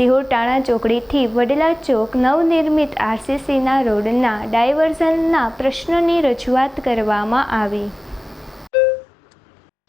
સિહોર ટાણા ચોકડીથી વડેલા ચોક નવનિર્મિત આરસીસીના રોડના ડાયવર્ઝનના પ્રશ્નની રજૂઆત કરવામાં આવી.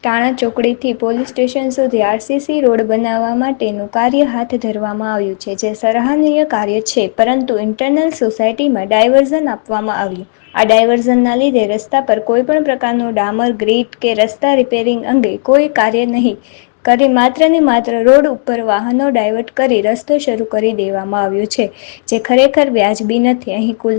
ટાણા ચોકડીથી પોલીસ સ્ટેશન સુધી આરસીસી રોડ બનાવવા માટેનું કાર્ય હાથ ધરવામાં આવ્યું છે, જે સરાહનીય કાર્ય છે, પરંતુ ઇન્ટરનલ સોસાયટીમાં ડાયવર્ઝન આપવામાં આવ્યું. આ ડાયવર્ઝનના લીધે રસ્તા પર કોઈપણ પ્રકારનું ડામર, ગ્રીટ કે રસ્તા રિપેરિંગ અંગે કોઈ કાર્ય નહીં. કરી માત્ર ને માત્ર રોડ ઉપર વાહનો ડાયવર્ટ કરી રસ્તો શરૂ કરી દેવામાં આવ્યો છે, જે ખરેખર વ્યાજબી નથી. અહીં કુલ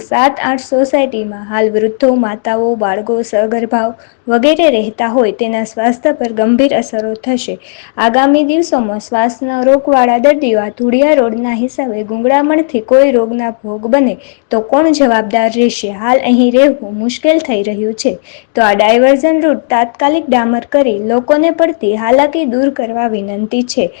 સાત આઠ સોસાયટીમાં હાલ વૃદ્ધો, માતાઓ, બાળકો સગર્ભાવ વગેરે રહેતા હોય તેના સ્વાસ્થ્ય પર ગંભીર અસરો થશે. આગામી દિવસોમાં શ્વાસના રોગવાળા દર્દીઓ આ ધૂળિયા રોડના હિસાબે ગુંગળામણથી કોઈ રોગના ભોગ બને તો કોણ જવાબદાર રહેશે? હાલ અહીં રહેવું મુશ્કેલ થઈ રહ્યું છે. તો આ ડાયવર્ઝન રૂટ તાત્કાલિક ડામર કરી લોકોને પડતી હાલાકી દૂર કરવા વિનંતી છે.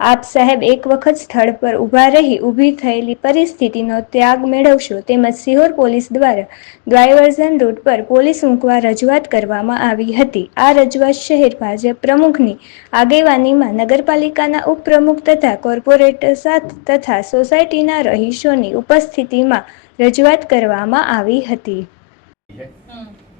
આપ સાહેબ એક વખત સ્થળ પર ઊભા રહી ઊભી થયેલી પરિસ્થિતિનો ત્યાગ મેળવશો તેમજ સિહોર પોલીસ દ્વારા ડ્રાઇવર્ઝન રૂટ પર પોલીસ મૂકવા રજૂઆત કરવામાં આવી હતી. આ રજૂઆત શહેર ભાજપ પ્રમુખની આગેવાનીમાં નગરપાલિકાના ઉપપ્રમુખ તથા કોર્પોરેટર સાથ તથા સોસાયટીના રહીશોની ઉપસ્થિતિમાં રજૂઆત કરવામાં આવી હતી.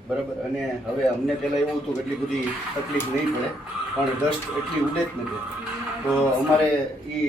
બરાબર? અને હવે અમને પહેલાં એવું હતું કે એટલી બધી તકલીફ નહીં પડે પણ ડસ્ટ એટલી ઉડે જ નથી. તો અમારે એ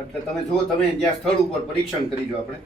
એટલે તમે જુઓ તમે જ્યાં સ્થળ ઉપર પરીક્ષણ કરી જો આપણે.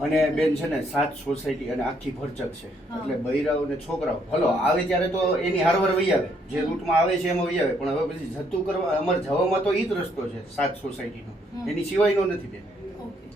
અને બેન છે ને સાત સોસાયટી અને આખી ભરચક છે. એટલે બૈરાઓ ને છોકરાઓ. ભલો આવે ત્યારે તો એની હારવાર વહી આવે. જે રૂટમાં આવે છે એમાં વહી આવે. પણ હવે પછી જતું કરવા અમારે જવામાં તો એ જ રસ્તો છે સાત સોસાયટીનો. એની સિવાયનો નથી બેન.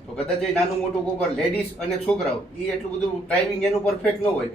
તો કદાચ એ નાનું મોટું કોકર લેડીઝ અને છોકરાઓ એ એટલું બધું ડ્રાઇવિંગ એનું પરફેક્ટ ન હોય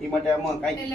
એ માટે આમાં કાંઈ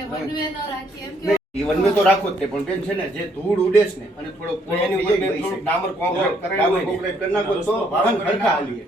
તો રાખો જ તે પણ બેન છે ને જે ધૂળ ઉડે છે ને અને થોડો એની ઉપર થોડું ડામર કોન્ક્રીટ કરેલું. કોન્ક્રીટ કરી નાખો તો વાહન હલકા હાલીએ.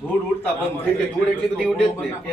ધૂળ ઉડતા બંધ થઈ કે ધૂળ એટલી બધી ઉડે જ ને કે.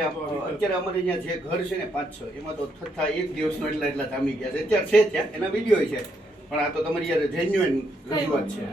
અત્યારે અમારે અહીંયા જે ઘર છે ને પાંચ છ એમાં તો થતા એક દિવસનો એટલા એટલા જામી ગયા છે. અત્યારે છે ત્યાં એના વીડિયો છે. પણ આ તો તમારી યાર જેન્યુઅન રજૂઆત છે?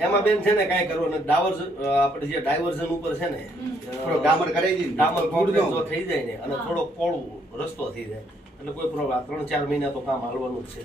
એમાં બેન છે ને કાંઈ કરવું નથી. ડાવર્ઝન આપણે જે ડાયવર્ઝન ઉપર છે ને થોડો ડામર કરાવી દઈએ ડામર ન હોય. થઈ જાય ને અને. થોડો પોળું રસ્તો થઈ જાય. એટલે કોઈ પ્રોબ્લેમ. ત્રણ ચાર મહિના તો કામ હાલવાનું જ છે.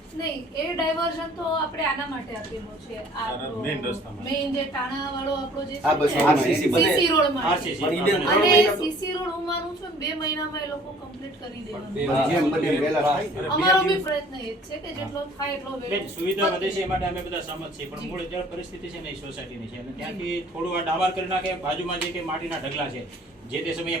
નહીં એ ડાયવર્ઝન તો આપણે આના માટે આપેલો છે. આ આના રસ્તામાં. મેઇન જે ટાણા વાળો આપણો જે આ બસ છે બને. CC રોડ માટે RCC. પણ ઈ બેન ત્રણ અને સીસી રોડ હું માનું છું બે મહિનામાં એ લોકો કમ્પ્લીટ કરી દેવાનું. જેમ બને એમ થાય. અમારો બી પ્રયત્ન એ છે કે જેટલો થાય એટલો બેન, સુવિધા વધે છે એ માટે અમે બધા સહમત છીએ પણ મૂળ જળ પરિસ્થિતિ છે ને એ સોસાયટીની છે. અને ત્યાંથી થોડું આ ડામર કરી નાખે બાજુમાં જે કે માટીના ઢગલા છે જે તે સમયે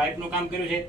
પાઇપનું કામ કર્યું છે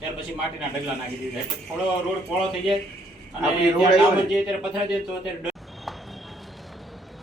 ત્યાર પછી માટીના ઢગલા નાખી દીધા. થોડો રોડ પોળો થઈ જાય આપણી રોડ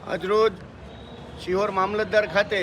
આજરોજ શિહોર મામલતદાર ખાતે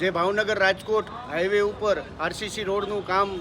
જે ભાવનગર રાજકોટ હાઈવે ઉપર આરસીસી રોડનું કામ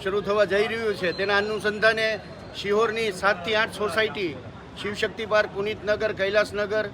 શરૂ થવા જઈ રહ્યું છે તેના અનુસંધાને શિહોરની સાતથી આઠ society Shivshakti park Punitnagar Kailasnagar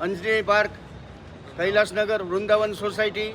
Anjaneya park Kailasnagar Vrindavan society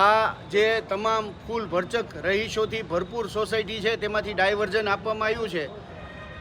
આ જે તમામ ફૂલ ભરચક રહીશોથી ભરપૂર સોસાયટી છે તેમાંથી ડાયવર્ઝન આપવામાં આવ્યું છે.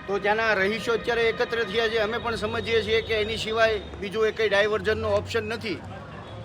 તો ત્યાંના રહીશો અત્યારે એકત્ર થયા છે. અમે પણ સમજીએ છીએ કે એની સિવાય બીજું કંઈ ડાયવર્ઝનનો ઓપ્શન નથી.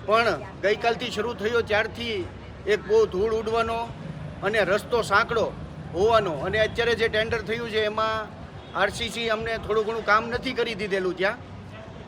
પણ ગઈકાલથી શરૂ થયો ત્યારથી એક બહુ ધૂળ ઉડવાનો અને રસ્તો સાંકડો હોવાનો. અને અત્યારે જે ટેન્ડર થયું છે એમાં આરસીસી અમને થોડું ઘણું કામ નથી કરી દીધેલું ત્યાં.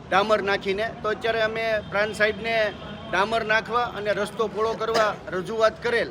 ડામર નાખીને. તો અત્યારે અમે પ્રાંત સાહેબને ડામર નાખવા અને રસ્તો પોળો કરવા રજૂઆત કરેલ.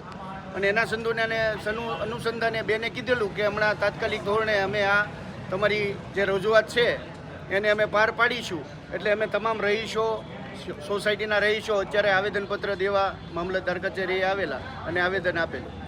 અને એના સંદોને અનુસંધાને બેને કીધેલું કે હમણાં તાત્કાલિક ધોરણે અમે આ તમારી જે રજૂઆત છે, એને અમે પાર પાડીશું. એટલે અમે તમામ રહીશો, સોસાયટીના રહીશો અત્યારે આવેદનપત્ર દેવા મામલતદાર કચેરીએ આવેલા અને આવેદન આપેલું.